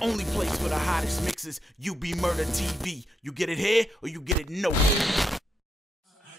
only place for the hottest mixes. UBMurda TV. You get it here or you get it nowhere.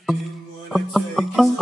I didn't wanna take his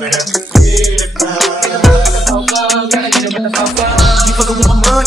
cash,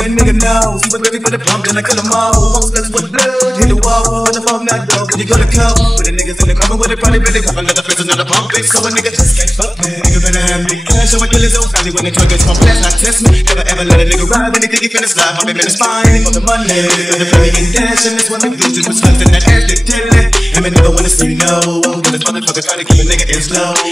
my nigga knows. He was ready for the pump, then I cut him off. Folks, that's what blood hit the wall. When the phone not go, when you go to come. With the niggas in the cover, with it probably really come. Another place, another pump. Bitch, so a nigga just can't fuck me. Nigga better have me cash, so I kill his own family when the truck gets pumped. That's not test me. Never ever let a nigga ride when he think he finna slide. Pump him in the spine for the money. The play and dash, and that's we do. Just was slugs in that ass, they tell it. And me never wanna say no. But this motherfucker try to keep a nigga in slow.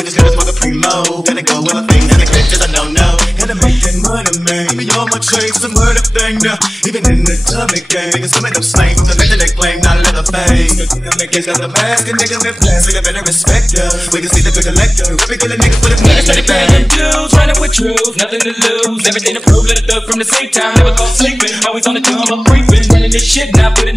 Niggas gotta smoke a primo. Gotta go with a thing, and the bitches I don't know. Make that money, man. Be on my chains, it's a murder thing now. Even in the atomic game, niggas some of them slang from the legend they claim, not leather fame. Nigga make it got the mask, a nigga with plans, nigga better respect ya. We can see the big collector, we kill a nigga for the Niggas flash, started paying them dues, running with truth, nothing to lose, everything to prove. Let a thug from the same town, never caught sleeping, always on the come up creeping, running this shit now, putting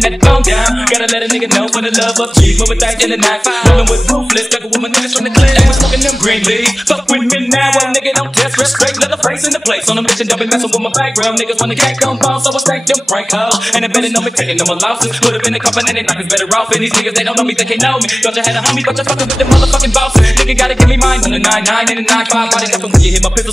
that phone down. Gotta let a nigga know for the love of G, moving tight in the night, rolling with ruthless, stuck with my niggas from the clip, and smoking them green leaves. Fuck with me now, well nigga don't test, respect, let the face in the place. On a mission, don't be messing with my background, niggas wanna get gun bounce, so I stank them prank hoes, and they better know me taking them losses. Put up in the company, and they knockers better off, and these niggas they don't know me, they can't know me. Thought you had a homie, but you're fucking with them motherfucking bosses. Nigga gotta give me mine on the 9-9 and the 9-5, body up when you hit my pistol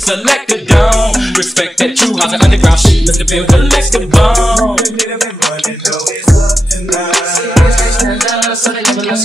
selector down. Respect that true house and underground shit, Mr. Bill collector bone. Nigga with money, know it's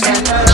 up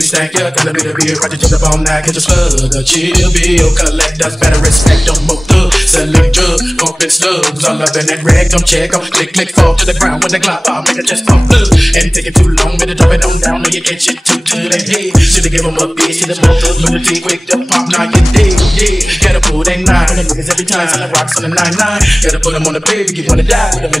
stank ya. Cause a bit of beer, right to jump on that. Catch a slug, a chill bill. Collectors better respect them. More thug, selling drugs, pumping slugs. All up in that rag, don't check them. Click, click, fall to the ground with the clock. I'll make a chest pump up. And take it too long, better drop it on down. No, you can't shit too to that head. Should've give them a bitch, them both up. Lunatic, quick, up, pop, now you dead, yeah. Gotta pull that nine on the niggas every time. Selling rocks on the nine nine. Gotta put them on the baby, you wanna die. Put them in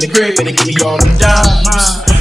the grave, and they give me all them dimes.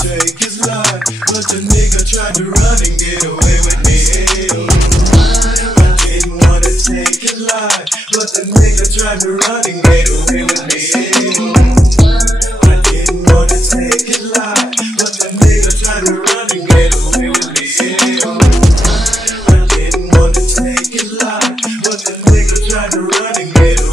Take his life, but the nigga tried to run and get away with me. I didn't wanna take his life, but the nigga tried to run and get away with me.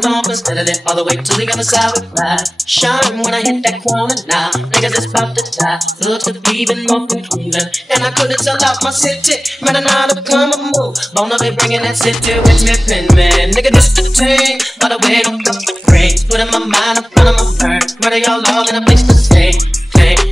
The bumping, bumping, steadily all the way to the other side with ride. Shine when I hit that corner now. Niggas is about to die. Look to be even more than Cleveland. And I couldn't sell out my city. Man, I know how to come a move. Of it bringing that city with me, pin man. Nigga, this the team. By the way, don't come with praise. Put in my mind, I'm front of my burn. Murder y'all all in a place to stay.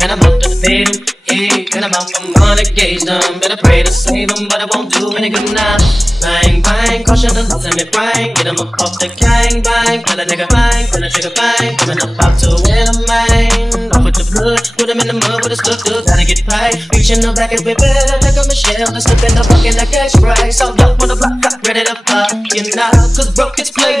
And I'm out to fade 'em. Hey, and I'm out for money, gauge them. Better pray to save 'em, but it won't do any good now. Bang, bang, caution the loss and me bang. Get 'em up off the gang, bang. Kill a nigga, bang. Kill a trigger, bang. Coming up out to win a man. Off with the blood, put 'em in the mud with a stuff good. Gotta get paid. Reaching the back and whip it. Like a Michelle, let's slip in the bucket like cash price. So up on the block, got ready to pop. You know, cause broke it's played,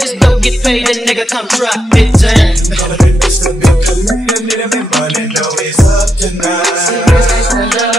just don't get paid. And nigga come drop it down. Calling it Mr. Bill Collector, nigga, me money, know it's tonight.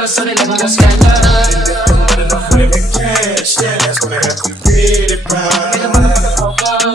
So they gonna stand up. Pulling off every cash, yeah, that's gonna have to get it right.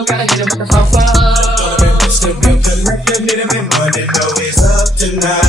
Gotta get with the fofo. Calling it Mr. Bill Collector, nigga, me money, know it's up tonight.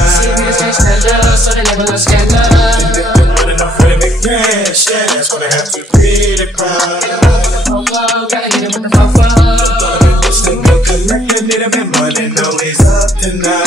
So they gonna stand up. Pulling off every cash, yeah, that's gonna have to get it right. Gotta get with the fofo. Calling it Mr. Bill Collector, nigga, me money, know it's up tonight.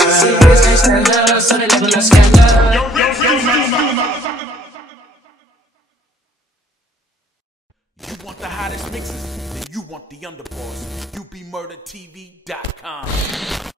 Hottest mixes? Then you want the underboss. UBMurdaTV.com.